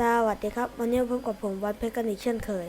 สวัสดีครับ วันนี้พบกับผมวันเพชรกันอีกเช่นเคย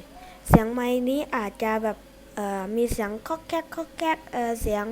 เสียงไม้นี้อาจจะแบบมีเสียงคอกแคกคอกแคกเเสียง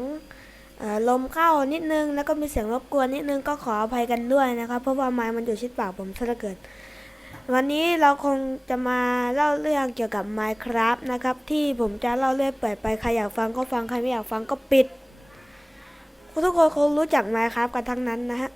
ลมเข้านิดนึง แล้วก็มีเสียงรบกวนนิดนึงก็ขออภัยกันด้วยนะครับ เพราะว่าไม้มันอยู่ชิดปากผมซะเหลือเกิน วันนี้เราคงจะมาเล่าเรื่องเกี่ยวกับ Minecraft นะครับ ที่ผมจะเล่าเรื่อยเปื่อยไปใครอยากฟังก็ฟังใครไม่อยากฟังก็ปิดทุกคนคงรู้จัก Minecraft กันทั้งนั้นนะฮะ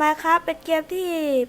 Minecraft เป็นเกมที่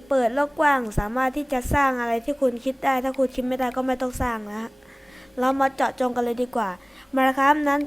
เปิดโลกกว้าง สามารถที่จะสร้างอะไรที่คุณคิดได้ ถ้าคุณคิดไม่ได้ก็ไม่ต้องสร้างนะเรามาเจาะจงกันเลยดีกว่า Minecraft นั้น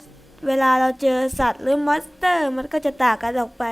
เวลาเราเจอสัตว์หรือมอนสเตอร์ มันก็จะต่างกันออกไป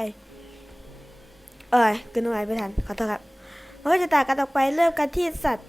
เอ้ยกึนหน่วยไปทันขอโทษครับมันก็จะต่างกันออกไปเริ่มกันที่สัตว์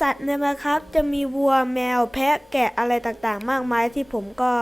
สัตว์ในมาครับ จะมีวัวแมวแพะแกะอะไรต่างๆ มากมายที่ผมก็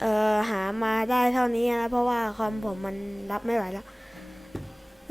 เอ่อหามาได้เท่านี้นะเพราะว่าคอมผมมันรับไม่ไหวแล้ว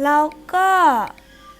แล้วก็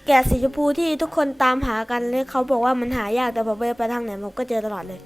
แกะสีชมพูที่ทุกคนตามหากันเลยเขาบอกว่ามันหายากแต่ผมไปไปทางไหนผมก็เจอตลอดเลย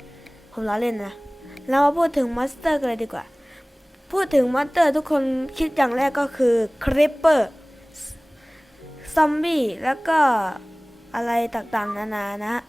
ผมล้อเล่นนะเรามาพูดถึงมอนสเตอร์กันเลยดีกว่า พูดถึงมอนสเตอร์ทุกคนคิดอย่างแรกก็คือคริปเปอร์ซอมบี้แล้วก็อะไรต่างๆ นานานะฮะ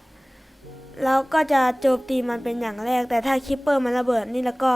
แล้วก็จะโจมตีมันเป็นอย่างแรก แต่ถ้าคิปเปอร์มันระเบิดนี่แล้วก็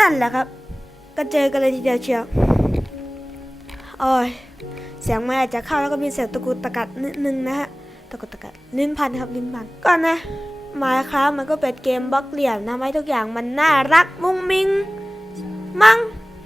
นั่นแหละครับ ก็เจอกันเลยทีเดียวเชียวโอ้ยเสียงไม่อาจจะเข้าแล้วก็มีเสียงตะกุตะกัดนิดนึงนะฮะตะกุตะกัดลิ้นพันครับลิ้นพันก่อนนะมาครับมันก็เป็นเกมบล็อกเหลี่ยมทำให้ทุกอย่างมันน่ารักมุ้งมิงมั้ง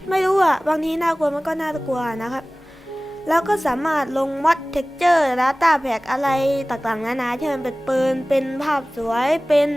ไม่รู้อะบางทีน่ากลัวมันก็น่ากลัวนะครับ แล้วก็สามารถลงมอดเท็กเจอร์แล้วตาแผกอะไรต่างๆนานาที่มันเป็นปืนเป็นภาพสวยเป็น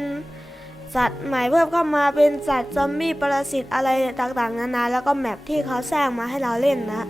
สัตว์ใหม่เพิ่มเข้ามาเป็นสัตว์ซอมบี้ปรสิตอะไรต่างๆนานาแล้วก็แมปที่เขาสร้างมาให้เราเล่นนะ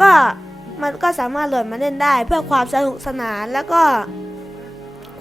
ก็มันก็สามารถโหลดมาเล่นได้ เพื่อความสนุกสนานแล้วก็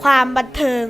ความบันเทิง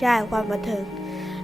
ใช่ความบันเทิง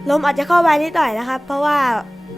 ลมอาจจะเข้าไปนิดหน่อยนะครับ เพราะว่า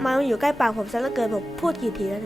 มันอยู่ใกล้ปากผมซะเหลือเกินผมพูดกี่ทีแล้ว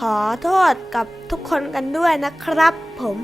ขอโทษกับทุกคนกันด้วยนะครับผม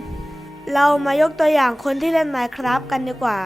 เรามายกตัวอย่างคนที่เล่น Minecraft กันดีกว่า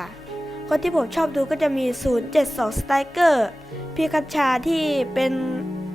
คนที่ผมชอบดูก็จะมี 072 Striker พี่คัชชาที่เป็น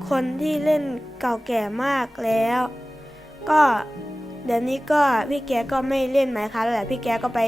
คนที่เล่นเก่าแก่มากแล้ว ก็เดี๋ยวนี้ก็พี่แกก็ไม่เล่น Minecraft แล้วแหละพี่แกก็ไป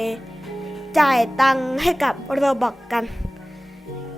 จ่ายตังค์ให้กับโรบอกกัน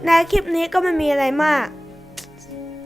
ในคลิปนี้ก็ไม่มีอะไรมาก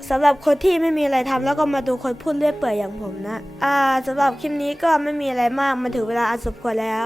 สำหรับคนที่ไม่มีอะไรทำแล้วก็มาดูคนพูดเรื่อยเปื่อยอย่างผมนะ อ่าสำหรับคลิปนี้ก็ไม่มีอะไรมาก มันถึงเวลาอันสมควรแล้ว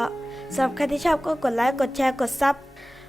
สำหรับใครที่ชอบก็กดไลค์ กดแชร์ กดซับ